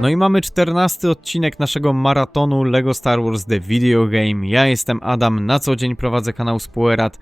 No i mamy czternasty odcinek naszego maratonu LEGO Star Wars The Video Game. Ja jestem Adam, na co dzień prowadzę kanał Spoilerat.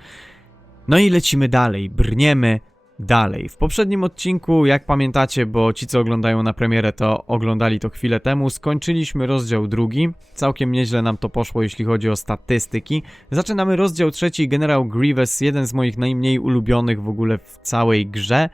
No i lecimy dalej, brniemy dalej. W poprzednim odcinku, jak pamiętacie, bo ci co oglądają na premierę to oglądali to chwilę temu, skończyliśmy rozdział drugi. Całkiem nieźle nam to poszło, jeśli chodzi o statystyki. Zaczynamy rozdział trzeci, Generał Grievous, jeden z moich najmniej ulubionych w ogóle w całej grze.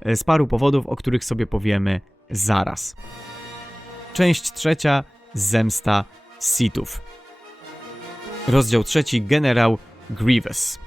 e, Z paru powodów, o których sobie powiemy zaraz. Część trzecia, Zemsta Sithów. Rozdział trzeci, Generał Grievous.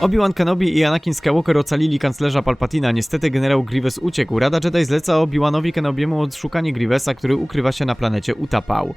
Obi-Wan Kenobi i Anakin Skywalker ocalili kanclerza Palpatina. Niestety generał Grievous uciekł. Rada Jedi zleca Obi-Wanowi Kenobiemu odszukanie Grievousa, który ukrywa się na planecie Utapau.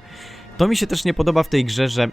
To mi się też nie podoba w tej grze, że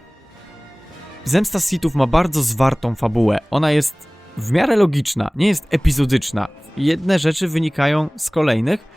Zemsta Sithów ma bardzo zwartą fabułę. Ona jest w miarę logiczna, nie jest epizodyczna. Jedne rzeczy wynikają z kolejnych.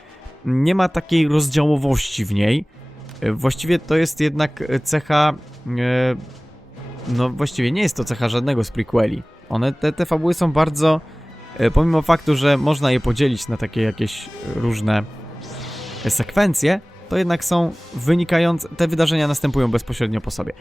Nie ma takiej rozdziałowości w niej. E, Właściwie to jest jednak cecha... E, no właściwie nie jest to cecha żadnego z prequeli. One, te, te fabuły są bardzo, e, pomimo faktu, że można je podzielić na takie jakieś różne sekwencje, to jednak są wynikające, te wydarzenia następują bezpośrednio po sobie.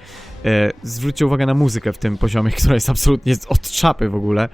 Zwróćcie uwagę na muzykę w tym poziomie, która jest absolutnie od czapy w ogóle.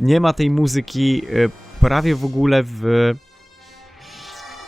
Nie ma tej muzyki prawie w ogóle w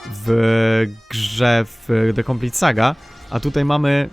w grze w The Complete Saga, a tutaj mamy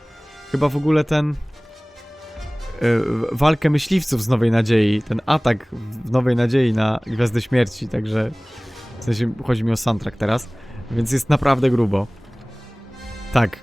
chyba w ogóle ten y, walkę myśliwców z Nowej Nadziei, ten atak w Nowej Nadziei na Gwiazdę Śmierci, także w sensie chodzi mi o soundtrack teraz, więc jest naprawdę grubo. Tak.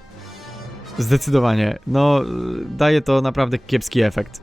Zdecydowanie. No, daje to naprawdę kiepski efekt.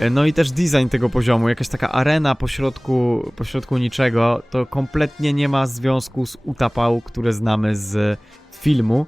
E, No i też design tego poziomu, jakaś taka arena pośrodku, pośrodku niczego, to kompletnie nie ma związku z Utapał, które znamy z filmu.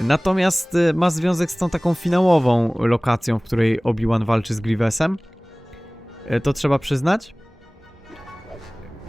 Natomiast y, ma związek z tą taką finałową lokacją, w której Obi-Wan walczy z Grievousem. E, To trzeba przyznać.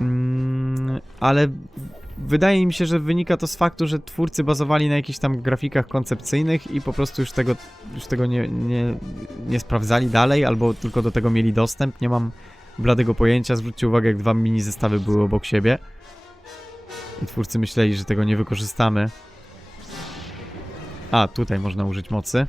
Mm, ale wydaje mi się, że wynika to z faktu, że twórcy bazowali na jakichś tam grafikach koncepcyjnych i po prostu już tego, już tego nie, nie, nie sprawdzali dalej, albo tylko do tego mieli dostęp. Nie mam bladego pojęcia. Zwróćcie uwagę, jak dwa mini zestawy były obok siebie. I twórcy myśleli, że tego nie wykorzystamy. A, tutaj można użyć mocy.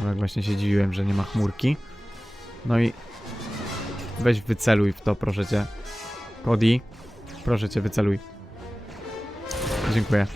Bo jak właśnie się dziwiłem, że nie ma chmurki. No i weź wyceluj w to, proszę cię. Cody, proszę cię, wyceluj. Dziękuję.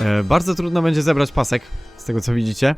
E, bardzo trudno będzie zebrać pasek, z tego co widzicie.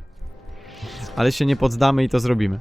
Ale się nie poddamy i to zrobimy.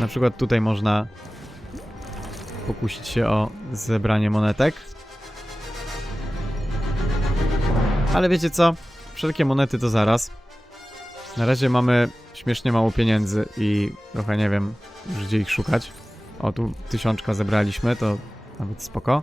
Na przykład tutaj można pokusić się o zebranie monetek. Ale wiecie co? Wszelkie monety to zaraz. Na razie mamy śmiesznie mało pieniędzy i trochę nie wiem gdzie ich szukać. O, tu tysiączka zebraliśmy, to nawet spoko.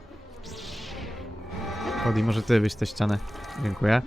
Cody, może ty byś tę ścianę. Dziękuję.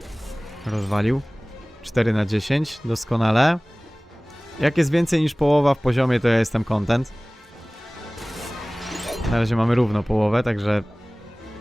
Rozwalił. 4 na 10, doskonale. Jak jest więcej niż połowa w poziomie, to ja jestem content. Na razie mamy równo połowę, także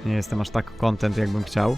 nie jestem aż tak content, jakbym chciał.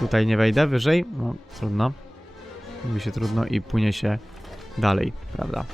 Tutaj nie wejdę wyżej, no trudno. Mówi się trudno i płynie się dalej, prawda?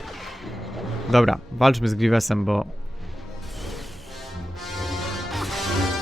Dobra, walczmy z Grievousem, bo...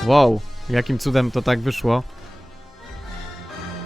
Wow, jakim cudem to tak wyszło.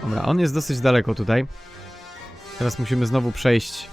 Dobra, on jest dosyć daleko tutaj. Teraz musimy znowu przejść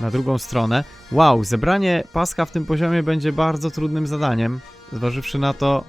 na drugą stronę. Wow, zebranie paska w tym poziomie będzie bardzo trudnym zadaniem, zważywszy na to,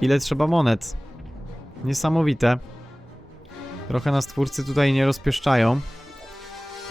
ile trzeba monet. Niesamowite. Trochę nas twórcy tutaj nie rozpieszczają.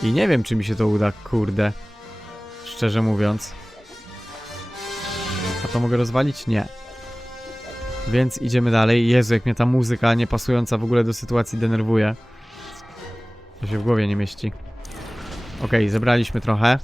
I nie wiem, czy mi się to uda, kurde. Szczerze mówiąc. A to mogę rozwalić? Nie. Więc idziemy dalej. Jezu, jak mnie ta muzyka niepasująca w ogóle do sytuacji denerwuje. To się w głowie nie mieści. Okej, zebraliśmy trochę.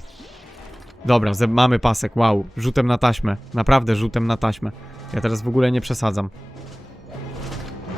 Dobra, mamy pasek, wow. Rzutem na taśmę. Naprawdę rzutem na taśmę. Ja teraz w ogóle nie przesadzam.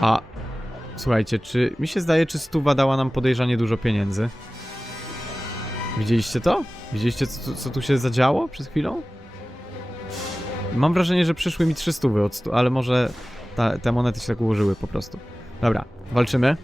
A Słuchajcie, czy mi się zdaje, czy stuwa dała nam podejrzanie dużo pieniędzy? Widzieliście to? Widzieliście, co, co tu się zadziało przed chwilą? Mam wrażenie, że przyszły mi trzy stówy od stu, ale może ta, te monety się tak ułożyły po prostu. Dobra, walczymy.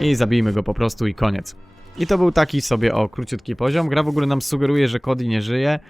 I zabijmy go po prostu i koniec. I to był taki sobie, o, króciutki poziom. Gra w ogóle nam sugeruje, że Cody nie żyje.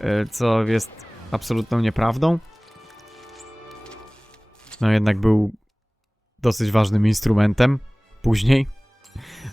e, co jest absolutną nieprawdą. No jednak był dosyć ważnym instrumentem później,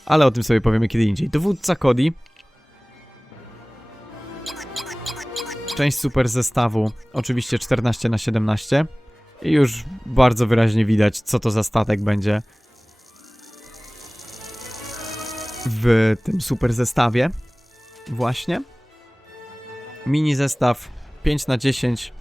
ale o tym sobie powiemy kiedy indziej. Dowódca Cody. Część super zestawu, oczywiście 14 na 17 i już bardzo wyraźnie widać co to za statek będzie w tym super zestawie właśnie. Mini zestaw 5 na 10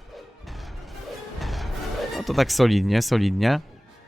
no to tak solidnie, solidnie.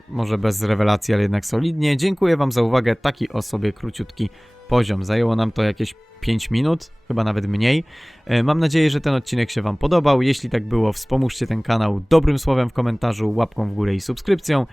Może bez rewelacji, ale jednak solidnie. Dziękuję Wam za uwagę. Taki o sobie króciutki poziom. Zajęło nam to jakieś 5 minut, chyba nawet mniej. E, Mam nadzieję, że ten odcinek się Wam podobał. Jeśli tak było, wspomóżcie ten kanał dobrym słowem w komentarzu, łapką w górę i subskrypcją.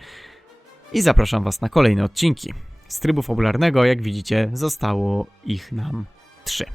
I zapraszam Was na kolejne odcinki. Z trybu fabularnego, jak widzicie, zostało ich nam 3.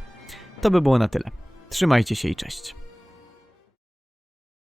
To by było na tyle. Trzymajcie się i cześć.